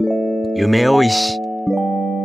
夢追いし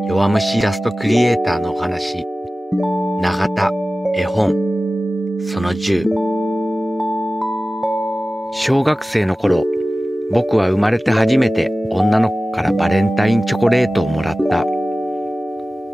弱虫イラストクリエイターのお話。永田絵本。その10小学生の頃僕は生まれて初めて女の子からバレンタインチョコレートをもらった。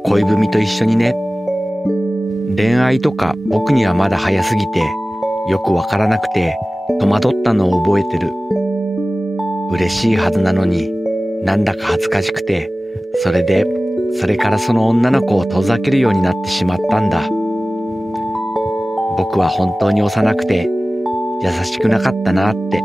恋文と一緒にね。恋愛とか僕にはまだ早すぎてよくわからなくて戸惑ったのを覚えてる。嬉しいはずなのになんだか恥ずかしくてそれでそれからその女の子を遠ざけるようになってしまったんだ。僕は本当に幼くて優しくなかったなって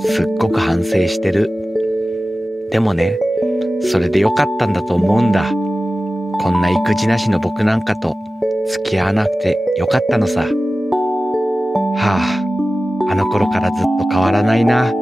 すっごく反省してる。でもねそれでよかったんだと思うんだ。こんな育児なしの僕なんかと付き合わなくてよかったのさ。はああの頃からずっと変わらないな。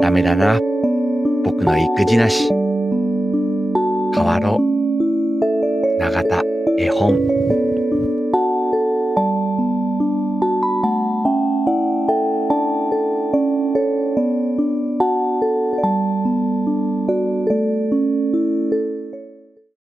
ダメだな。僕の育児なし。変わろう。永田絵本。